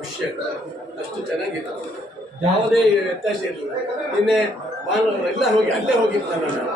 ವಿಷಯ ಅಷ್ಟು ಚೆನ್ನಾಗಿತ್ತು. ಯಾವುದೇ ವ್ಯತ್ಯಾಸ ಇರಲಿಲ್ಲ. ನಿನ್ನೆ ಭಾನುವಾರ ಎಲ್ಲ ಹೋಗಿ ಅಲ್ಲೇ ಹೋಗಿರ್ತಾನೆ ನಾನು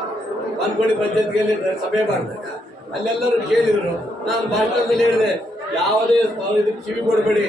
ಬಾನ್ಕೋಡಿ ಪಂಚಾಯತ್ಗೆ ಸಭೆ ಮಾಡಿದಾಗ ಅಲ್ಲೆಲ್ಲರೂ ಕೇಳಿದರು ನಾನು ಭಾಷಣದಲ್ಲಿ ಹೇಳಿದೆ ಯಾವುದೇ ಇದಕ್ಕೆ ಕಿವಿ ಕೊಡಬೇಡಿ.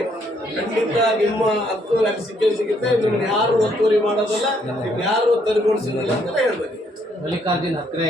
ಖಂಡಿತ ನಿಮ್ಮ ಹತ್ತು ಅಲ್ಲಿ ಸಿಕ್ಕೇ ಸಿಗುತ್ತೆ. ನಿಮ್ಮ ಯಾರು ಒತ್ತುವರಿ ಮಾಡೋದಲ್ಲ ನಿಮ್ಗೆ ಯಾರು ತರಿಗೊಳಿಸೋದಿಲ್ಲ ಅಂತ ಹೇಳ್ಬೇಕು ಮಲ್ಲಿಕಾರ್ಜುನ್ ಹತ್ರೆ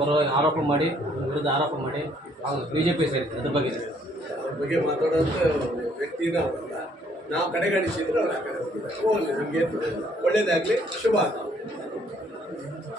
ಬರೋ ಆರೋಪ ಮಾಡಿ ವಿರುದ್ಧ ಆರೋಪ ಮಾಡಿ ಅವನು ಬಿ ಜೆ ಪಿ ಸೇರಿದೆ ಅದ್ರ ಬಗ್ಗೆ. ಅವ್ರ ಬಗ್ಗೆ ಮಾತಾಡೋಂಥ ವ್ಯಕ್ತಿನ ಅವರಲ್ಲ ನಾವು ಕಡೆಗಣಿಸಿದ್ರೆ ಅವ್ರು ಆ ಕಡೆ ಹೋಗಿದ್ದಾರೆ ಹೋಗ್ಲಿ ನಮಗೆ ಒಳ್ಳೇದಾಗಲಿ ಶುಭ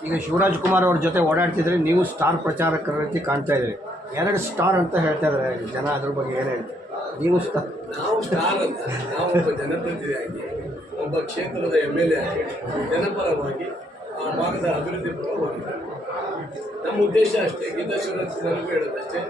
ಈಗ ಶಿವರಾಜ್ ಕುಮಾರ್ ಅವ್ರ ಜೊತೆ ಓಡಾಡ್ತಿದ್ರೆ ನೀವು ಸ್ಟಾರ್ ಪ್ರಚಾರಕರ ರೀತಿ ಕಾಣ್ತಾ ಇದ್ರಿ ಎರಡು ಸ್ಟಾರ್ ಅಂತ ಹೇಳ್ತಾ ಇದ್ದಾರೆ. ಜನ ಅದ್ರ ಬಗ್ಗೆ ಏನು ಹೇಳ್ತಾರೆ? ನೀವು ಸ್ಟಾರ್ ನಾವು ಸ್ಟಾರ್ ಅಂತ ನಾವು ಒಬ್ಬ ಜನಪ್ರತಿನಿಧಿಯಾಗಿ ಒಬ್ಬ ಕ್ಷೇತ್ರದ ಎಂ ಎಲ್ ಎ ಆಗಿ ಜನಪರವಾಗಿ ಆ ಭಾಗದ ಅಭಿವೃದ್ಧಿ ಪರವಾಗಿ. ನಮ್ಮ ಉದ್ದೇಶ ಅಷ್ಟೇ. ಗೀತಾ ಶಿವರಾಜ್ ನನಗೂ ಹೇಳೋದಷ್ಟೇ.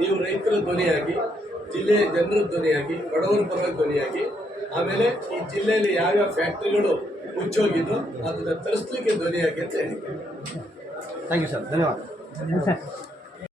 ನೀವು ರೈತರ ಧ್ವನಿಯಾಗಿ ಜಿಲ್ಲೆಯ ಜನರ ಧ್ವನಿಯಾಗಿ ಬಡವರ ಪರ ಧ್ವನಿಯಾಗಿ ಆಮೇಲೆ ಈ ಜಿಲ್ಲೆಯಲ್ಲಿ ಯಾವ್ಯಾವ ಫ್ಯಾಕ್ಟ್ರಿಗಳು ಮುಚ್ಚೋಗಿದ್ದು ಅದನ್ನು ತರಿಸ್ಲಿಕ್ಕೆ ಧ್ವನಿಯಾಗಿ ಅಂತ ಹೇಳಿ ಥ್ಯಾಂಕ್ ಯು ಸರ್ ಧನ್ಯವಾದ.